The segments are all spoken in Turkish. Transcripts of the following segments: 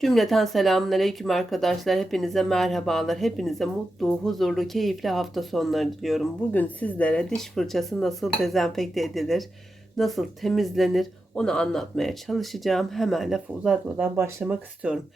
Cümleten selamünaleyküm arkadaşlar. Hepinize merhabalar. Hepinize mutlu, huzurlu, keyifli hafta sonları diliyorum. Bugün sizlere diş fırçası nasıl dezenfekte edilir, nasıl temizlenir onu anlatmaya çalışacağım. Hemen lafı uzatmadan başlamak istiyorum.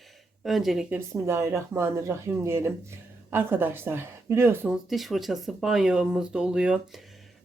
Öncelikle Bismillahirrahmanirrahim diyelim. Arkadaşlar biliyorsunuz diş fırçası banyomuzda oluyor.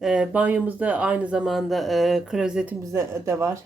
E, banyomuzda aynı zamanda e, klozetimizde de var.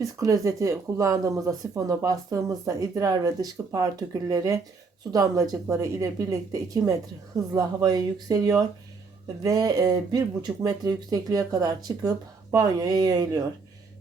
Biz klozeti kullandığımızda sifona bastığımızda idrar ve dışkı partikülleri su damlacıkları ile birlikte 2 metre hızla havaya yükseliyor ve e, 1,5 metre yüksekliğe kadar çıkıp banyoya yayılıyor.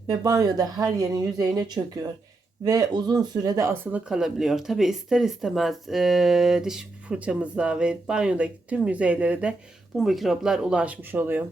Ve banyoda her yerin yüzeyine çöküyor ve uzun sürede asılı kalabiliyor. Tabi ister istemez e, diş fırçamıza ve banyodaki tüm yüzeylere de bu mikroplar ulaşmış oluyor.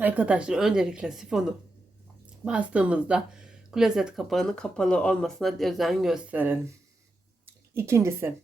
Arkadaşlar öncelikle sifonu bastığımızda klozet kapağının kapalı olmasına özen gösterelim. İkincisi,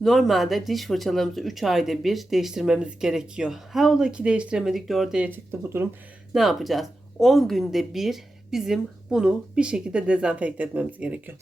normalde diş fırçalarımızı 3 ayda bir değiştirmemiz gerekiyor. Ha ola ki değiştiremedik 4'e çıktı bu durum. Ne yapacağız? 10 günde bir bizim bunu bir şekilde dezenfekte etmemiz gerekiyor.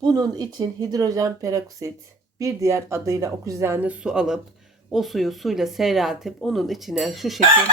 Bunun için hidrojen peroksit bir diğer adıyla oksijenli su alıp o suyu suyla seyreltip onun içine şu şekilde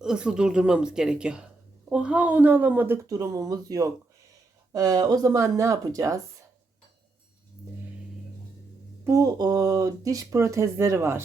ısı durdurmamız gerekiyor. Oha onu alamadık durumumuz yok. E, o zaman ne yapacağız? Bu o, diş protezleri var.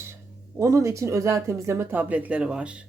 Onun için özel temizleme tabletleri var.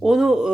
Onu e,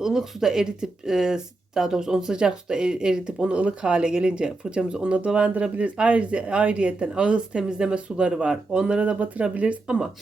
ılık suda eritip e, daha doğrusu onu sıcak suda er- eritip onu ılık hale gelince fırçamızı ona dolandırabiliriz. Ayrıca ayrıyeten ağız temizleme suları var. Onlara da batırabiliriz ama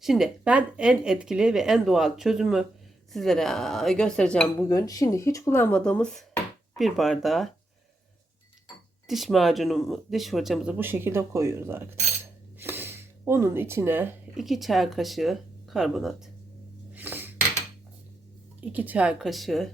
şimdi ben en etkili ve en doğal çözümü sizlere göstereceğim bugün. Şimdi hiç kullanmadığımız bir bardağa diş macunu, diş fırçamızı bu şekilde koyuyoruz arkadaşlar. Onun içine 2 çay kaşığı karbonat. 2 çay kaşığı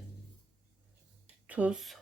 tuz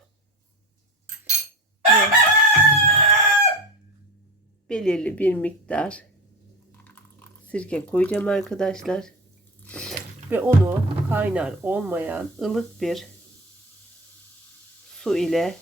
ve belirli bir miktar sirke koyacağım arkadaşlar. Ve onu kaynar olmayan ılık bir su ile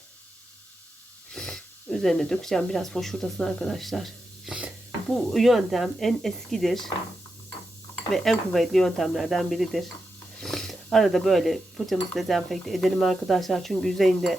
üzerine dökeceğim. Biraz foşurtasın arkadaşlar. Bu yöntem en eskidir ve en kuvvetli yöntemlerden biridir. Arada böyle fırçamızı dezenfekte edelim arkadaşlar. Çünkü yüzeyinde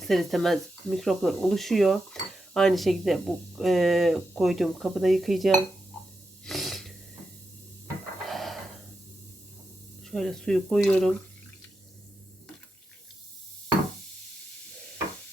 ister istemez mikroplar oluşuyor. Aynı şekilde bu e, koyduğum kabı da yıkayacağım. Şöyle suyu koyuyorum.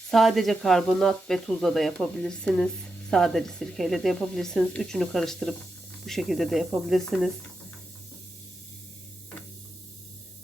Sadece karbonat ve tuzla da yapabilirsiniz. Sadece sirkeyle de yapabilirsiniz. Üçünü karıştırıp bu şekilde de yapabilirsiniz.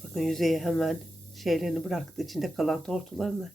Bakın yüzeye hemen şeylerini bıraktı içinde kalan tortularını.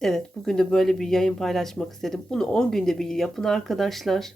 Evet bugün de böyle bir yayın paylaşmak istedim. Bunu 10 günde bir yapın arkadaşlar.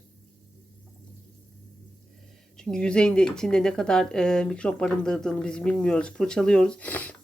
Çünkü yüzeyinde içinde ne kadar e, mikrop barındırdığını biz bilmiyoruz. Fırçalıyoruz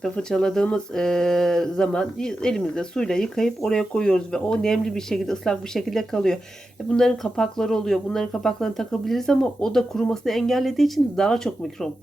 ve fırçaladığımız e, zaman elimizde suyla yıkayıp oraya koyuyoruz ve o nemli bir şekilde ıslak bir şekilde kalıyor. E, bunların kapakları oluyor. Bunların kapaklarını takabiliriz ama o da kurumasını engellediği için daha çok mikrop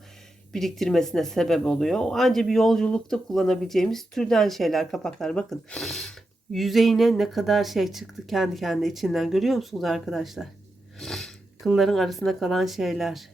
biriktirmesine sebep oluyor. O anca bir yolculukta kullanabileceğimiz türden şeyler kapaklar. Bakın yüzeyine ne kadar şey çıktı kendi kendi içinden görüyor musunuz arkadaşlar? Kılların arasında kalan şeyler.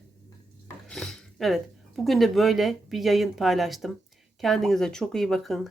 Evet. Bugün de böyle bir yayın paylaştım. Kendinize çok iyi bakın.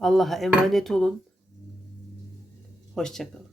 Allah'a emanet olun. Hoşçakalın.